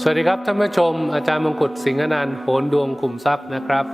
สวัสดีครับท่านผู้ชม อาจารย์มงกุฎสิงหนันท์โหนดวงขุมทรัพย์นะครับ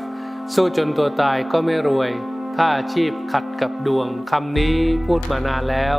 สู้จนตัวตายก็ไม่รวย ถ้าอาชีพขัดกับดวงคำนี้พูดมานานแล้ว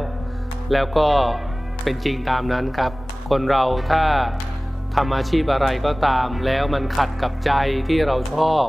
แล้วก็เป็นจริงตามนั้นครับ คนเราถ้าทำอาชีพอะไรก็ตาม แล้วมันขัดกับใจที่เราชอบ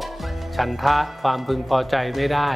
ฉันทะความพึงพอใจไม่ได้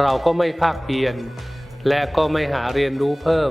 เราก็ไม่ภาคเพียรและก็ไม่หาเรียนรู้เพิ่ม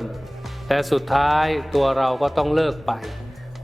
แต่สุดท้ายตัวเราก็ต้องเลิกไป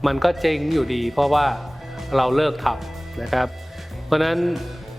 มันก็เจ๊งอยู่ดี เพราะว่าเราเลิกทำนะครับ เพราะนั้น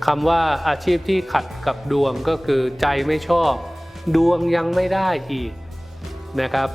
คำว่าอาชีพที่ขัดกับดวงก็คือใจไม่ชอบ ดวงยังไม่ได้อีกนะครับ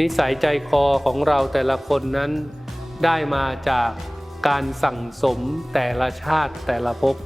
นิสัยใจคอของเราแต่ละคนนั้นได้มาจากการสั่งสมแต่ละชาติแต่ละภพ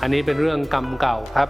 อันนี้เป็นเรื่องกรรมเก่าครับ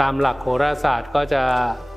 ตามหลักโหราศาสตร์ก็จะ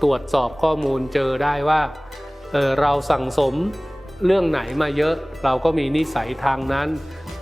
ตรวจสอบข้อมูลเจอได้ว่าเออเราสั่งสม เรื่องไหนมาเยอะ เราก็มีนิสัยทางนั้น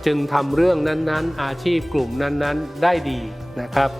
จึงทำเรื่องนั้นๆ อาชีพกลุ่มนั้นๆ ได้ดีนะครับ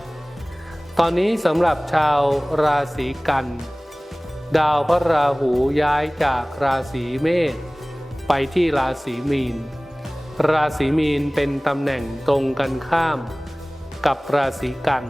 ตอนนี้สำหรับชาวราศีกัน ดาวพระราหูย้ายจากราศีเมษไปที่ราศีมีน ราศีมีนเป็นตำแหน่งตรงกันข้าม กับราศีกัน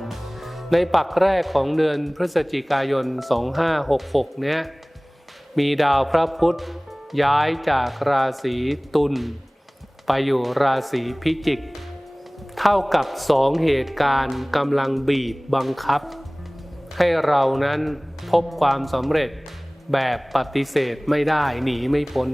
ในปักแรกของเดือนพฤศจิกายน 2566 เนี้ยมีดาวพระพุธ ย้ายจากราศีตุลไปอยู่ราศีพิจิก เท่ากับสองเหตุการณ์กำลังบีบบังคับ ให้เรานั้นพบความสำเร็จแบบปฏิเสธไม่ได้หนีไม่พ้น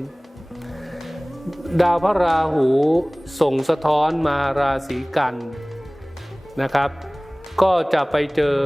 ดาวพระราหูส่งสะท้อนมาราศีกันนะครับ ก็จะไปเจอ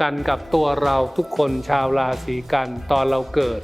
กันกับตัวเราทุกคนชาวราศีกันตอนเราเกิด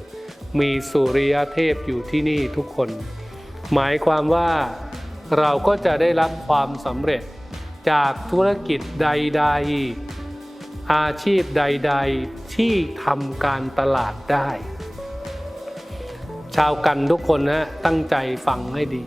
มีสุริยเทพอยู่ที่นี่ทุกคน หมายความว่าเราก็จะได้รับความสำเร็จจากธุรกิจใด ๆ อาชีพใด ๆ ที่ทำการตลาดได้ ชาวกันทุกคนนะตั้งใจฟังให้ดี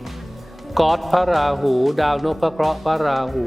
กอตพระราหู ดาวนพเคราะห์พระราหู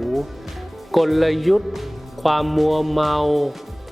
กลยุทธ์ ความมัวเมา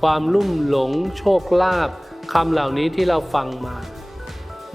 ความลุ่มหลง โชคลาภคำเหล่านี้ที่เราฟังมา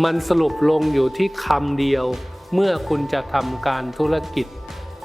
มันสรุปลงอยู่ที่คำเดียว เมื่อคุณจะทำการธุรกิจ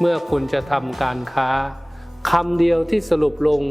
เมื่อคุณจะทำการค้าคำเดียวที่สรุปลง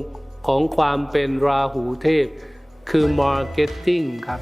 ของความเป็นราหูเทพ คือ marketing ครับ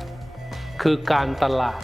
คือการตลาด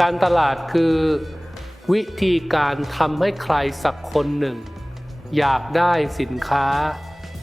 การตลาดคือวิธีการทำให้ใครสักคนหนึ่ง อยากได้สินค้า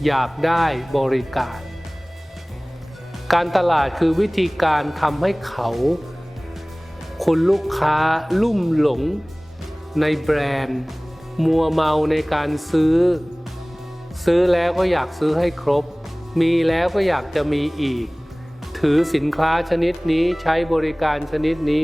อยากได้บริการ การตลาดคือวิธีการทำให้เขา คุณลูกค้าลุ่มหลงในแบรนด์ มัวเมาในการซื้อ ซื้อแล้วก็อยากซื้อให้ครบ มีแล้วก็อยากจะมีอีก ถือสินค้าชนิดนี้ใช้บริการชนิดนี้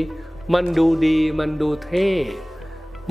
มันดูดีมันดูเท่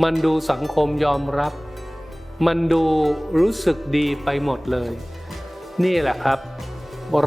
มันดูสังคมยอมรับ มันดูรู้สึกดีไปหมดเลย นี่แหละครับ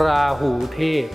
ราหูเทพ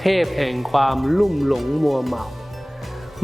เทพแห่งความลุ่มหลงมัวเมา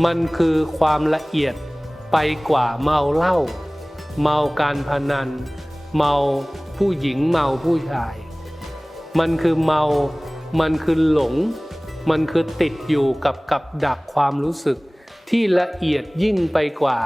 มันคือความละเอียดไปกว่าเมาเหล้าเมาการพนัน เมาผู้หญิงเมาผู้ชาย มันคือเมา มันคือหลง มันคือติดอยู่กับกับดักความรู้สึก ที่ละเอียดยิ่งไปกว่า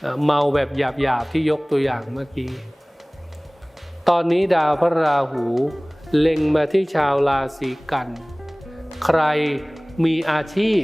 เอ่อเมาแบบหยาบๆที่ยกตัวอย่างเมื่อกี้ ตอนนี้ดาวพระราหูเล็งมาที่ชาวราศีกัน ใครมีอาชีพ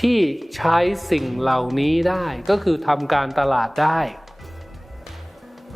ที่ใช้สิ่งเหล่านี้ได้ก็คือทำการตลาดได้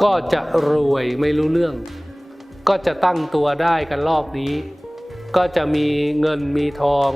ก็จะรวยไม่รู้เรื่อง ก็จะตั้งตัวได้กันรอบนี้ ก็จะมีเงินมีทอง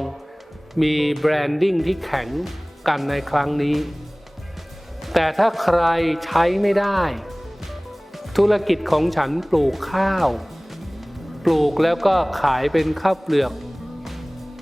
มีแบรนดิ้งที่แข็งกันในครั้งนี้ แต่ถ้าใครใช้ไม่ได้ ธุรกิจของฉันปลูกข้าว ปลูกแล้วก็ขายเป็นข้าวเปลือก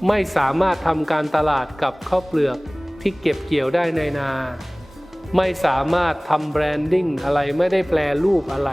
ไม่สามารถทำการตลาดกับข้าวเปลือกที่เก็บเกี่ยวได้ในนา ไม่สามารถทำแบรนดิ้งอะไรไม่ได้แปลรูปอะไร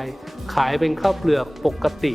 ขายเป็นข้าวเปลือกปกติ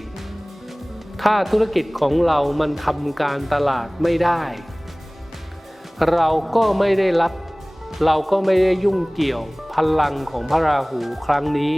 ถ้าธุรกิจของเรามันทำการตลาดไม่ได้ เราก็ไม่ได้รับ เราก็ไม่ได้ยุ่งเกี่ยวพลังของพระราหูครั้งนี้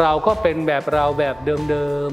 เราก็เป็นแบบเราแบบเดิม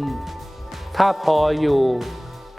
ๆ ถ้าพออยู่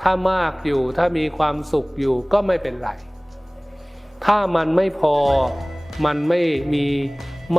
ถ้ามากอยู่ถ้ามีความสุขอยู่ก็ไม่เป็นไร ถ้ามันไม่พอมันไม่มี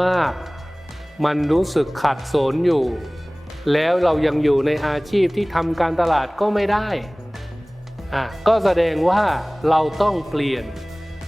มาก มันรู้สึกขัดสนอยู่ แล้วเรายังอยู่ในอาชีพที่ทำการตลาดก็ไม่ได้อะก็แสดงว่าเราต้องเปลี่ยน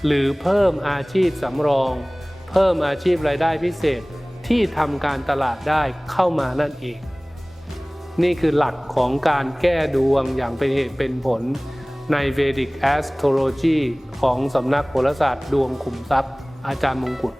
หรือเพิ่มอาชีพสำรอง เพิ่มอาชีพรายได้พิเศษที่ทำการตลาดได้เข้ามานั่นเอง นี่คือหลักของการแก้ดวงอย่างเป็นเหตุเป็นผลใน Vedic Astrology ของสำนักโหราศาสตร์ดวงขุมทรัพย์ อาจารย์มงกุฎ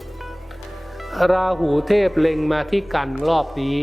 ราหูเทพเล็งมาที่กันรอบนี้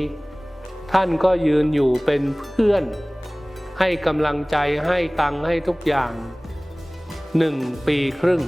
ท่านก็ยืนอยู่เป็นเพื่อน ให้กำลังใจให้ตังให้ทุกอย่างหนึ่งปีครึ่ง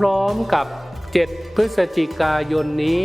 พร้อมๆกับ 7 พฤศจิกายนนี้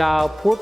ดาวพุธ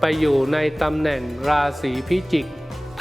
ไปอยู่ในตำแหน่งราศีพิจิก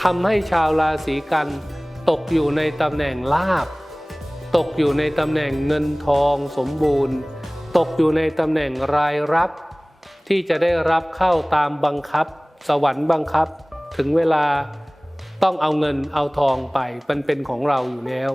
ทำให้ชาวราศีกันตกอยู่ในตำแหน่งลาบ ตกอยู่ในตำแหน่งเงินทองสมบูรณ์ ตกอยู่ในตำแหน่งรายรับ ที่จะได้รับเข้าตามบังคับ สวรรค์บังคับ ถึงเวลาต้องเอาเงินเอาทองไปมันเป็นของเราอยู่แล้ว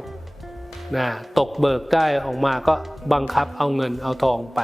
นะตกเบิกได้ออกมาก็บังคับเอาเงินเอาทองไป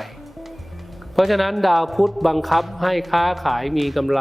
ราะฉะนั้นดาวพุธบังคับให้ค้าขายมีกำไร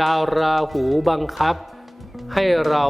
ดาวราหูบังคับ ให้เรา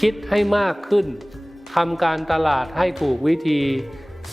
คิดให้มากขึ้นทำการตลาดให้ถูกวิธี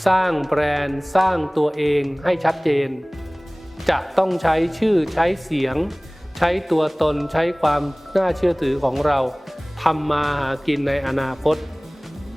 สร้างแบรนด์สร้างตัวเองให้ชัดเจน จะต้องใช้ชื่อใช้เสียง ใช้ตัวตนใช้ความน่าเชื่อถือของเราทำมาหากินในอนาคต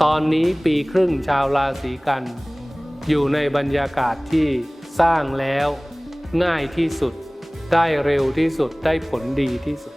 ตอนนี้ปีครึ่งชาวราศีกัน อยู่ในบรรยากาศที่ สร้างแล้วง่ายที่สุด ได้เร็วที่สุดได้ผลดีที่สุด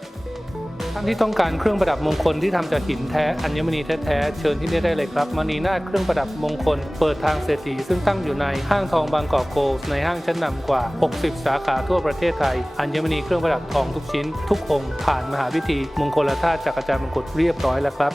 ท่านที่ต้องการเครื่องประดับมงคลที่ทำจากหินแท้อัญมณีแท้ๆเชิญที่นี่ได้เลยครับมณีนาเครื่องประดับมงคล เปิดทางเศรษฐีซึ่งตั้งอยู่ในห้างทองบางกอกโกลในห้างชั้นนำกว่า 60 สาขาทั่วประเทศไทย อัญมณีเครื่องประดับทองทุกชิ้น ทุกองค์ผ่านมหาพิธีมงคลธาตุจากอาจารย์มงกุฎเรียบร้อยแล้วครับ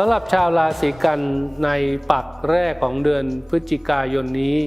สำหรับชาวราศีกันในปักแรกของเดือนพฤศจิกายนนี้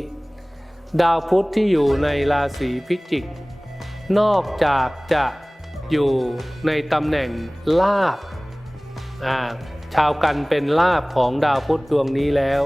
ดาวพุธที่อยู่ในราศีพิจิก นอกจากจะอยู่ในตำแหน่งลาบาชาวกันเป็นลาบของดาวพุธดวงนี้แล้ว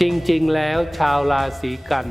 จริงๆแล้วชาวราศีกัน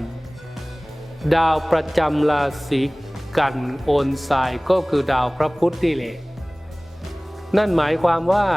ดาวประจำราศีกันโอนทรายก็คือดาวพระพุธนี่แหละนั่นหมายความว่า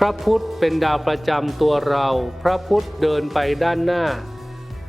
พระพุธเป็นดาวประจำตัวเรา พระพุธเดินไปด้านหน้า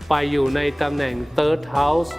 ไปอยู่ในตำแหน่ง Third House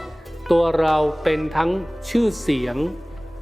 ตัวเราเป็นทั้งชื่อเสียง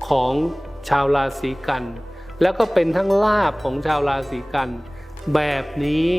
ของชาวราศีกัน แล้วก็เป็นทั้งลาบของชาวราศีกัน แบบนี้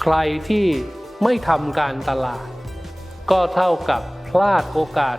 ใครที่ไม่ทำการตลาด ก็เท่ากับพลาดโอกาส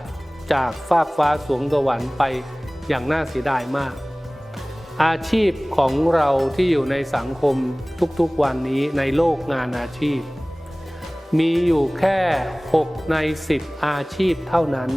จากฟากฟ้าสวงสวรรค์ไปอย่างน่าเสียดายมาก อาชีพของเราที่อยู่ในสังคมทุกๆวันนี้ในโลกงานอาชีพ มีอยู่แค่ 6 ใน 10 อาชีพเท่านั้น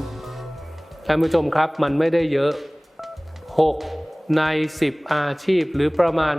ท่านผู้ชมครับมันไม่ได้เยอะ 6 ใน 10 อาชีพหรือประมาณ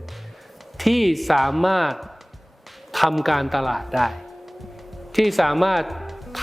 60%ที่สามารถทำการตลาดได้ ที่สามารถ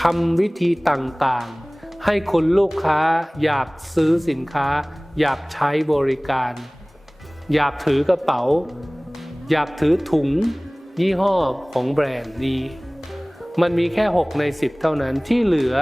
ทำวิธีต่างๆ ให้คุณลูกค้าอยากซื้อสินค้า อยากใช้บริการ อยากถือกระเป๋า อยากถือถุงยี่ห้อของแบรนด์นี้ มันมีแค่ 6 ใน 10 เท่านั้นที่เหลือ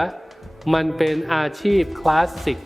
มันเป็นอาชีพคลาสสิก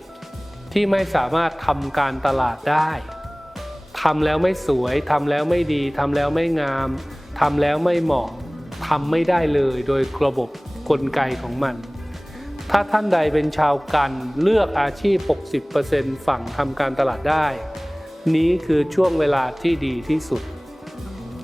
ที่ไม่สามารถทำการตลาดได้ทำแล้วไม่สวยทำแล้วไม่ดีทำแล้วไม่งามทำแล้วไม่เหมาะทำไม่ได้เลยโดยระบบกลไกของมัน ถ้าท่านใดเป็นชาวกันเลือกอาชีพ 60%ฝั่งทำการตลาดได้ นี้คือช่วงเวลาที่ดีที่สุด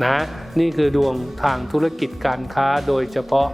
นะนี่คือดวงทางธุรกิจการค้าโดยเฉพาะ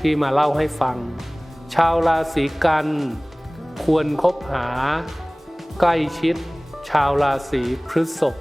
ที่มาเล่าให้ฟัง ชาวราศีกัน ควรคบหา ใกล้ชิด ชาวราศีพฤษภ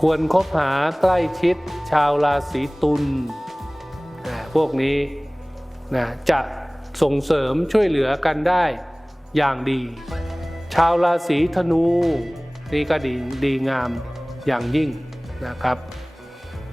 ควรคบหาใกล้ชิด ชาวราศีตุลนะพวกนี้นะจะ ส่งเสริมช่วยเหลือกันได้อย่างดี ชาวราศีธนูนี่ก็ดีดีงามอย่างยิ่งนะครับ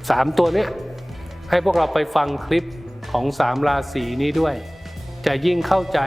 สามตัวเนี้ยให้พวกเราไปฟังคลิปของสามราศีนี้ด้วย จะยิ่งเข้าใจ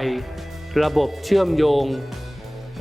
ระบบเชื่อมโยง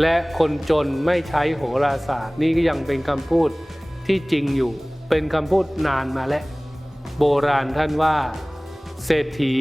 และคนจนไม่ใช้โหราศาสตร์ นี่ก็ยังเป็นคำพูดที่จริงอยู่ เป็นคำพูดนานมาแล้ว โบราณท่านว่า เศรษฐี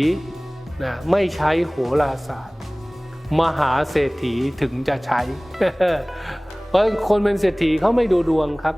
นะไม่ใช้โหราศาสตร์ มหาเศรษฐีถึงจะใช้ เพราะคนเป็นเศรษฐีเขาไม่ดูดวงครับ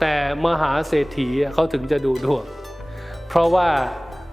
แต่มหาเศรษฐีเขาถึงจะดูดวง เพราะว่า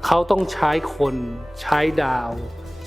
เขาต้องใช้คนใช้ดาว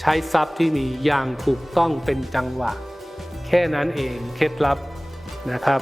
ใช้ทรัพย์ที่มีอย่างถูกต้องเป็นจังหวะ แค่นั้นเองเคล็ดลับนะครับ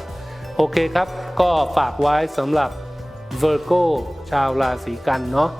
โอเคครับก็ฝากไว้สำหรับ Virgo ชาวราศีกันเนาะ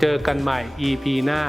เจอกันใหม่ EP หน้า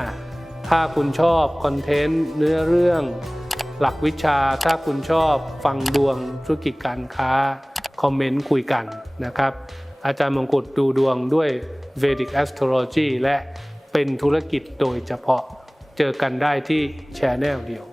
ถ้าคุณชอบคอนเทนต์เนื้อเรื่อง หลักวิชาถ้าคุณชอบฟังดวงธุรกิจการค้า คอมเมนต์คุยกันนะครับ อาจารย์มงกุฎดูดวงด้วย Vedic Astrology และเป็นธุรกิจโดยเฉพาะเจอกันได้ที่แชแนลเดียว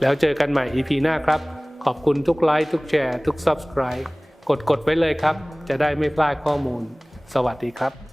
แล้วเจอกันใหม่ EP หน้าครับ ขอบคุณทุกไลค์ทุกแชร์ ทุก Subscribe กดกดไว้เลยครับ จะได้ไม่พลาดข้อมูล สวัสดีครับ